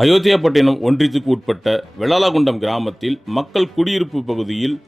அயோத்தியாப்பட்டினம் ஒன்றியத்துக்கு உட்பட்ட வெள்ளாளகுண்டம் கிராமத்தில் மக்கள் குடியிருப்பு பகுதியில்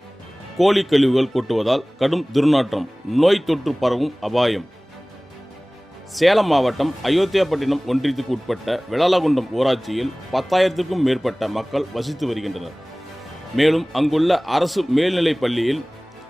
கோழி கழிவுகள் கொட்டுவதால் கடும் துர்நாற்றம் நோய் தொற்று பரவும் அபாயம். சேலம் மாவட்டம் அயோத்தியாப்பட்டினம் ஒன்றியத்துக்கு உட்பட்ட வெள்ளாளகுண்டம் ஊராட்சியில் பத்தாயிரத்துக்கும் மேற்பட்ட மக்கள் வசித்து வருகின்றனர். மேலும் அங்குள்ள அரசு மேல்நிலைப் பள்ளியில்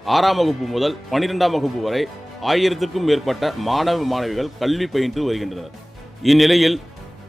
ஆறாம் வகுப்பு முதல் பனிரெண்டாம் வகுப்பு வரை ஆயிரத்துக்கும் மேற்பட்ட மாணவ மாணவிகள் கல்வி பயின்று வருகின்றனர். இந்நிலையில்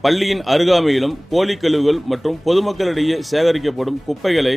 பள்ளியின் அருகாமையிலும் கோழி கழிவுகள் மற்றும் பொதுமக்களிடையே சேகரிக்கப்படும் குப்பைகளை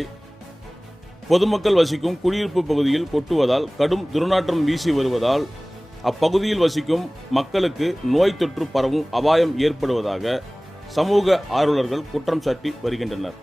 பொதுமக்கள் வசிக்கும் குடியிருப்பு பகுதியில் கொட்டுவதால் கடும் துர்நாற்றம் வீசி வருவதால் அப்பகுதியில் வசிக்கும் மக்களுக்கு நோய் தொற்று பரவும் அபாயம் ஏற்படுவதாக சமூக ஆர்வலர்கள் குற்றம் சாட்டி வருகின்றனர்.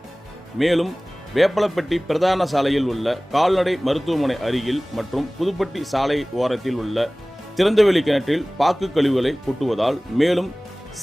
மேலும் வேப்பலப்பட்டி பிரதான சாலையில் உள்ள கால்நடை மருத்துவமனை அருகில் மற்றும் புதுப்பட்டி சாலை ஓரத்தில் உள்ள திறந்தவெளி கிணற்றில் பாக்கு கழிவுகளை கொட்டுவதால் மேலும்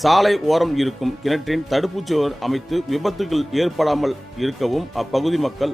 சாலை ஓரம் இருக்கும் கிணற்றின் தடுப்புச்சுவர் அமைத்து விபத்துகள் ஏற்படாமல் இருக்கவும் அப்பகுதி மக்கள்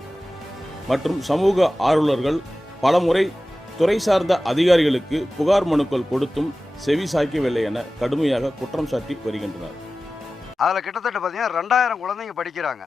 மற்றும் சமூக ஆர்வலர்கள் பலமுறை துறை சார்ந்த அதிகாரிகளுக்கு புகார் மனுக்கள் கொடுத்தும் செவி சாய்க்கவில்லை என கடுமையாக குற்றம் சாட்டி வருகின்றனர். அதில் கிட்டத்தட்ட பார்த்தீங்கன்னா ரெண்டாயிரம் குழந்தைங்க படிக்கிறாங்க.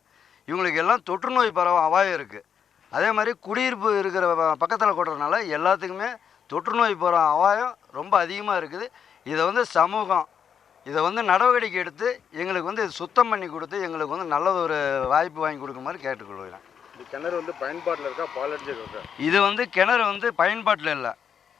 இவங்களுக்கு எல்லாம் தொற்று நோய் பரவ அபாயம் இருக்குது அதே மாதிரி குடியிருப்பு இருக்கிற பக்கத்தில் கொட்டுறதுனால எல்லாத்துக்குமே தொற்று நோய் போகிற அபாயம் ரொம்ப அதிகமாக இருக்குது. இதை வந்து சமூகம் இதை வந்து நடவடிக்கை எடுத்து எங்களுக்கு வந்து இது சுத்தம் பண்ணி கொடுத்து எங்களுக்கு வந்து நல்ல ஒரு வாய்ப்பு வாங்கி கொடுக்குமாறு கேட்டுக்கொள்கிறேன். கிணறு வந்து பயன்பாட்டில் இருக்கா? பாலடைஞ்சு இருக்கா? இது வந்து கிணறு வந்து பயன்பாட்டில் இல்லை.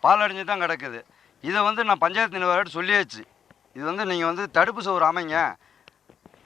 பால் அடைஞ்சு தான் கிடக்குது. இதை வந்து நான் பஞ்சாயத்து நிர்வாகிட்ட சொல்லியாச்சு. இது வந்து நீங்கள் வந்து தடுப்பு சுவர் அமைங்க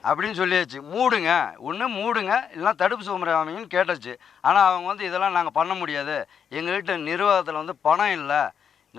அப்படின்னு சொல்லியாச்சு. மூடுங்க. ஒன்று மூடுங்க. இல்லைனா தடுப்பு சுவர் அமைங்கன்னு கேட்டாச்சு. ஆனால் அவங்க வந்து இதெல்லாம் நாங்கள் பண்ண முடியாது. எங்கள்கிட்ட நிர்வாகத்தில் வந்து பணம் இல்லை.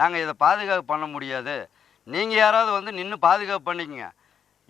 நாங்கள் இதை பாதுகாப்பு பண்ண முடியாது. நீங்கள் யாராவது வந்து நின்று பாதுகாப்பு பண்ணிக்கங்க.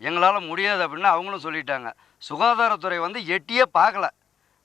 எங்களால் முடியாது அப்படின்னு அவங்களும் சொல்லிட்டாங்க. சுகாதாரத்துறை வந்து எட்டியே பார்க்கல.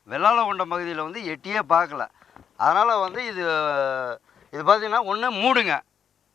வெள்ளாளகுண்டம் பகுதியில் வந்து எட்டியே பார்க்கல. அதனால் வந்து இது இது பார்த்தீங்கன்னா ஒன்று மூடுங்க.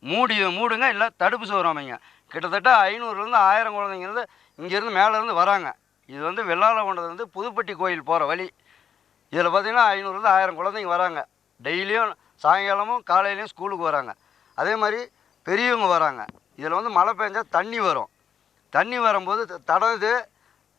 மூடி மூடுங்க இல்லை தடுப்பு சோறு அமைங்க. கிட்டத்தட்ட ஐநூறுலேருந்து ஆயிரம் குழந்தைங்கிறது இங்கேருந்து மேலேருந்து வராங்க. இது வந்து வெள்ளாளகுண்டத்துலேருந்து புதுப்பட்டி கோயில் போகிற வழி. இதில் பார்த்தீங்கன்னா ஐநூறுலேருந்து ஆயிரம் குழந்தைங்க வராங்க. டெய்லியும் சாயங்காலமும் காலையிலையும் ஸ்கூலுக்கு வராங்க. அதே மாதிரி பெரியவங்க வராங்க. இதில் வந்து மழை பெஞ்சால் தண்ணி வரும். தண்ணி வரும்போது தடவுது.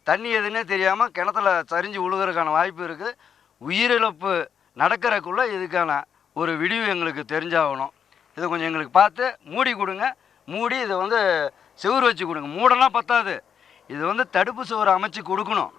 தண்ணி எதுன்னே தெரியாமல் கிணத்துல சரிஞ்சு விழுகிறதுக்கான வாய்ப்பு இருக்குது உயிரிழப்பு நடக்கிறக்குள்ளே இதுக்கான ஒரு விடிவு எங்களுக்கு தெரிஞ்சாகணும். இதை கொஞ்சம் எங்களுக்கு பார்த்து மூடி கொடுங்க. மூடி இதை வந்து செவுரு வச்சு கொடுங்க. மூடனா பத்தாது. இது வந்து தடுப்பு சுவர் அமைச்சு கொடுக்கணும்.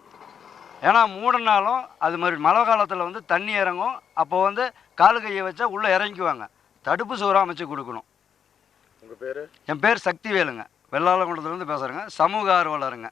ஏன்னா மூடனாலும் அது மாதிரி மழை காலத்தில் வந்து தண்ணி இறங்கும். அப்போ வந்து காலு கையை வச்சா உள்ளே இறங்கிக்குவாங்க. தடுப்பு சுவர் அமைச்சு கொடுக்கணும். உங்கள் பேர்? என் பேர் சக்திவேலுங்க. வெள்ளாளகுண்டத்துலேருந்து பேசுகிறேங்க சமூக ஆர்வலருங்க.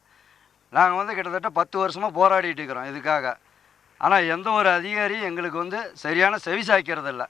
நாங்கள் வந்து கிட்டத்தட்ட பத்து வருஷமாக போராடிட்டு இருக்கிறோம் இதுக்காக. ஆனால் எந்த ஒரு அதிகாரியும் எங்களுக்கு வந்து சரியான செவி சாய்க்கிறது இல்லை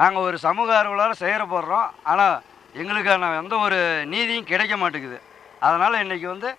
நாங்கள் ஒரு சமூக ஆர்வலராக செய்கிற போடுறோம். ஆனால் எங்களுக்கான எந்த ஒரு நீதியும் கிடைக்க மாட்டேங்குது. அதனால் இன்றைக்கி வந்து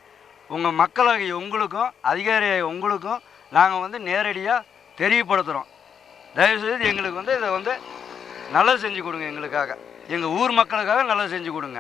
உங்கள் மக்களாகிய உங்களுக்கும் அதிகாரியாகிய உங்களுக்கும் நாங்கள் வந்து நேரடியாக தெரியப்படுத்துகிறோம் தயவுசெய்து எங்களுக்கு வந்து இதை வந்து நல்லது செஞ்சு கொடுங்க எங்களுக்காக. எங்கள் ஊர் மக்களுக்காக நல்லது செஞ்சு கொடுங்க.